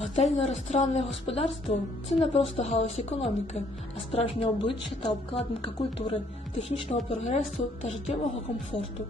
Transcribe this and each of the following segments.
Готельно-ресторанне господарство це не просто галузь економіки, а справжнє обличчя та обкладинка культури, технічного прогресу та життєвого комфорту.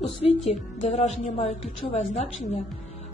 У світі, де враження мають ключове значення,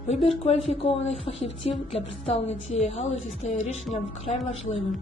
вибір кваліфікованих фахівців для представлення цієї галузі стає рішенням вкрай важливим.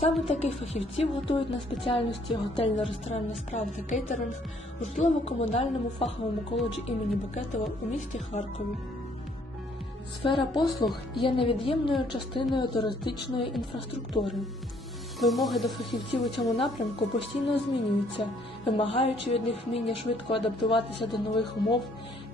Саме таких фахівців готують на спеціальності готельно-ресторанні справи та кейтеринг у житлово-комунальному фаховому коледжі імені Букетова у місті Харкові. Сфера послуг є невід'ємною частиною туристичної інфраструктури. Вимоги до фахівців у цьому напрямку постійно змінюються, вимагаючи від них вміння швидко адаптуватися до нових умов,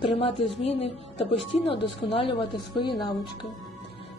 приймати зміни та постійно удосконалювати свої навички.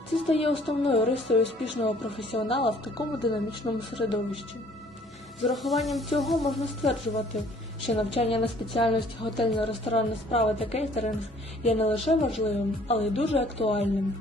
Це стає основною рисою успішного професіонала в такому динамічному середовищі. З урахуванням цього можна стверджувати, що навчання на спеціальності готельно-ресторанні справи та кейтеринг є не лише важливим, але й дуже актуальним.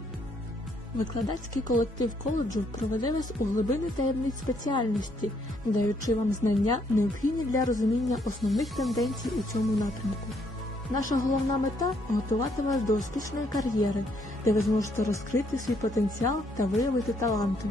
Викладацький колектив коледжу проведе вас у глибини таємниць спеціальності, даючи вам знання, необхідні для розуміння основних тенденцій у цьому напрямку. Наша головна мета готувати вас до успішної кар'єри, де ви зможете розкрити свій потенціал та виявити таланти.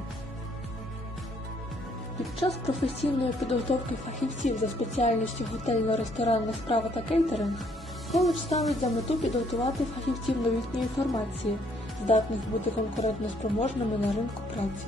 Під час професійної підготовки фахівців за спеціальністю готельно-ресторанна справа та кейтеринг коледж ставить за мету підготувати фахівців новітньої формації, здатних бути конкурентноспроможними на ринку праці.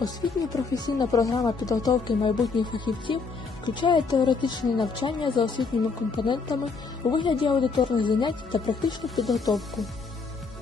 Освітня професійна програма підготовки майбутніх фахівців включає теоретичне навчання за освітніми компонентами у вигляді аудиторних занять та практичну підготовку.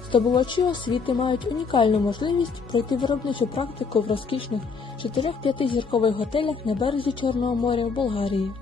Здобувачі освіти мають унікальну можливість пройти виробничу практику в розкішних 4-5 зіркових готелях на березі Чорного моря в Болгарії.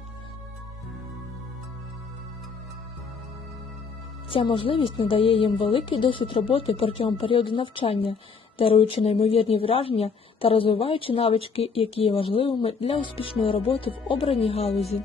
Ця можливість надає їм великий досвід роботи протягом періоду навчання, даруючи неймовірні враження та розвиваючи навички, які є важливими для успішної роботи в обраній галузі.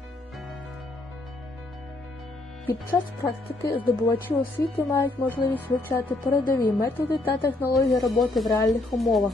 Під час практики здобувачі освіти мають можливість вивчати передові методи та технології роботи в реальних умовах,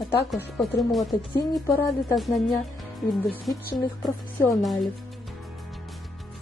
а також отримувати цінні поради та знання від досвідчених професіоналів.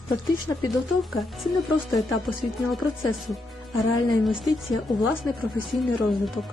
Практична підготовка це не просто етап освітнього процесу, а реальна інвестиція у власний професійний розвиток.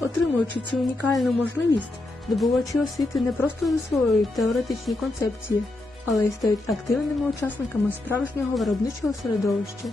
Отримуючи цю унікальну можливість, здобувачі освіти не просто засвоюють теоретичні концепції, але й стають активними учасниками справжнього виробничого середовища.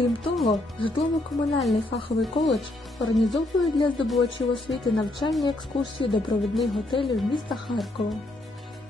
Крім того, житлово-комунальний фаховий коледж організовує для здобувачів освіти навчальні екскурсії до провідних готелів міста Харкова.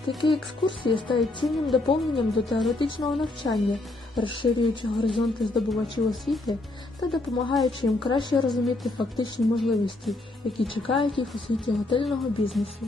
Такі екскурсії стають цінним доповненням до теоретичного навчання, розширюючи горизонти здобувачів освіти та допомагаючи їм краще розуміти фактичні можливості, які чекають їх у світі готельного бізнесу.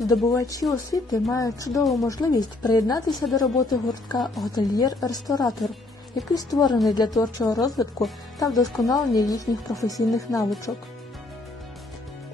Здобувачі освіти мають чудову можливість приєднатися до роботи гуртка Готельєр-ресторатор, який створений для творчого розвитку та вдосконалення їхніх професійних навичок.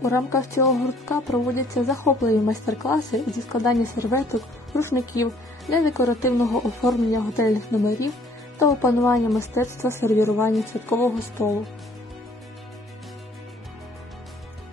У рамках цього гуртка проводяться захопливі майстер-класи зі складання серветок, рушників для декоративного оформлення готельних номерів та опанування мистецтва сервірування святкового столу.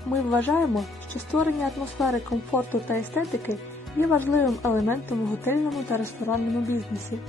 Ми вважаємо, що створення атмосфери комфорту та естетики є важливим елементом у готельному та ресторанному бізнесі.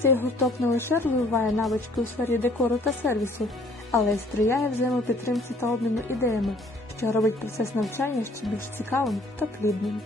Цей гурток не лише розвиває навички у сфері декору та сервісу, але й сприяє взаємопідтримці та обміну ідеями, що робить процес навчання ще більш цікавим та плідним.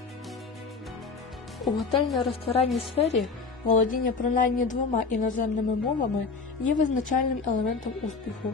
У готельно-ресторанній сфері володіння принаймні двома іноземними мовами є визначальним елементом успіху.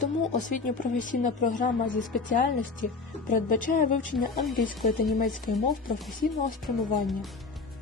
Тому освітньо-професійна програма зі спеціальності передбачає вивчення англійської та німецької мов професійного спрямування.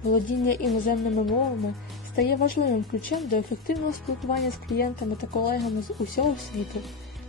Володіння іноземними мовами стає важливим ключем до ефективного спілкування з клієнтами та колегами з усього світу.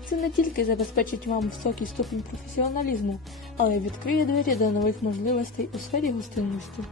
Це не тільки забезпечить вам високий ступінь професіоналізму, але й відкриє двері до нових можливостей у сфері гостинності.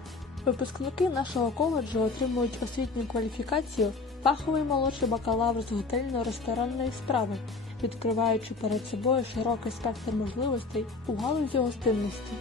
Випускники нашого коледжу отримують освітню кваліфікацію фаховий молодший бакалавр з готельно-ресторанної справи, відкриваючи перед собою широкий спектр можливостей у галузі гостинності.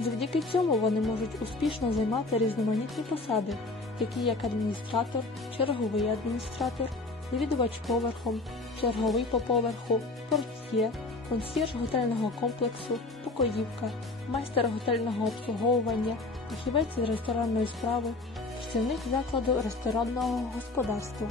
Завдяки цьому вони можуть успішно займати різноманітні посади, такі як адміністратор, черговий адміністратор, відвідувач поверхом, черговий по поверху, портьє, консьєрж готельного комплексу, покоївка, майстер готельного обслуговування, фахівець з ресторанної справи, працівник закладу ресторанного господарства.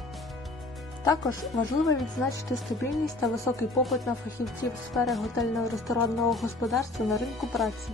Також важливо відзначити стабільність та високий попит на фахівців сфери готельного ресторанного господарства на ринку праці.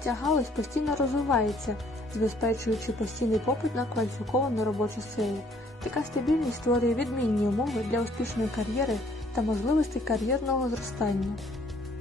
Ця галузь постійно розвивається, забезпечуючи постійний попит на кваліфіковану робочу силу. Така стабільність створює відмінні умови для успішної кар'єри та можливостей кар'єрного зростання.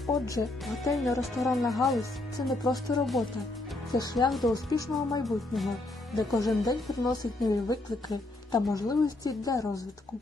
Отже, готельно-ресторанна галузь це не просто робота, це шлях до успішного майбутнього, де кожен день приносить нові виклики та можливості для розвитку.